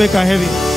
make her heavy.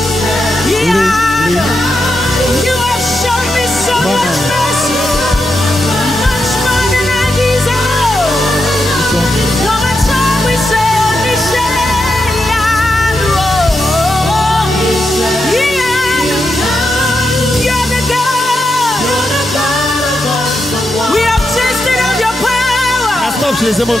stop, les émotions.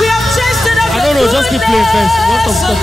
We have tasted of I don't know, just keep playing first. What of stop?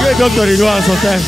You're a doctor, you know sometimes.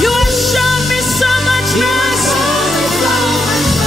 You have shown me so much mercy.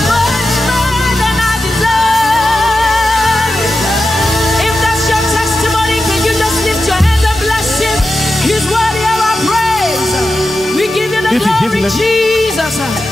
Much more than I deserve. If that's your testimony, can you just lift your hand and bless him? He's worthy of our praise. We give you the glory, Jesus.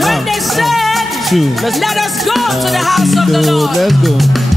When they said, let us go to the house of the Lord. Let's go.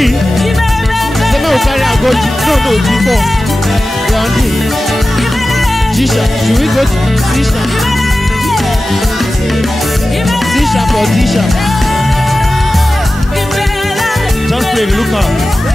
Randy. Let me carry and go. No, no, before. Randy. Jisha, should we go to Jisha? Jisha for Jisha. Just play, look now.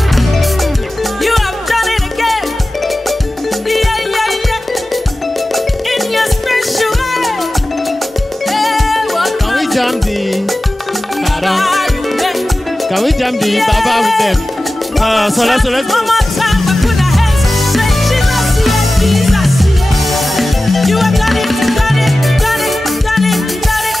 so let's, let's one more time. We put our hands, say Jesus, yeah, Jesus, yeah. You have done it, done it, done it, done it, done it,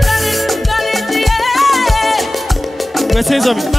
done it, done it, yeah. Let's sing something.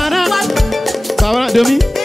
Me.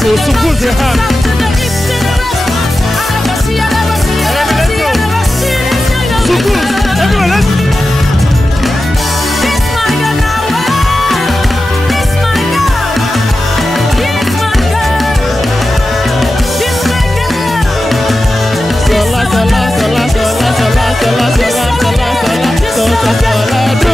So so good, yeah.